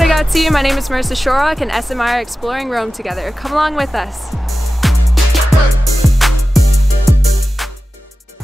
ragazzi, my name is Marisa Shorrock and SMI are exploring Rome together. Come along with us.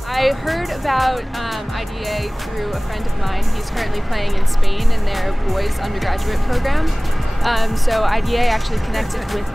I heard about um, IDA through a friend of mine. He's currently playing in Spain in their boys undergraduate program. Um, so IDA actually connected with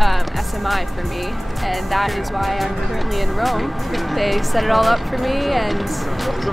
um, SMI for me, and that is why I'm currently in Rome. They set it all up for me and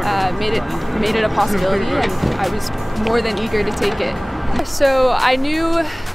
uh, made it made it a possibility, and I was more than eager to take it. So I knew,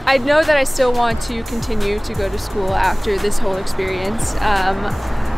I know that I still want to continue to go to school after this whole experience. Um,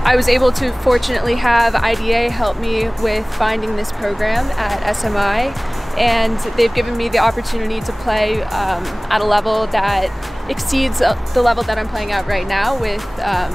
I was able to fortunately have IDA help me with finding this program at SMI and they've given me the opportunity to play um, at a level that exceeds uh, the level that I'm playing at right now with um,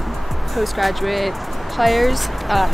postgraduate players. Um,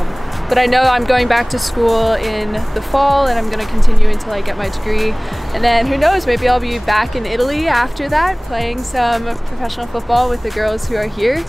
but I know I'm going back to school in the fall and I'm going to continue until I get my degree. And then who knows, maybe I'll be back in Italy after that playing some professional football with the girls who are here.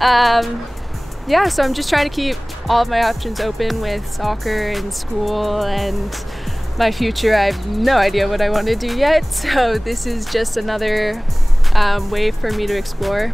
Um, yeah, so I'm just trying to keep all of my options open with soccer and school and my future. I have no idea what I want to do yet, so this is just another um, way for me to explore.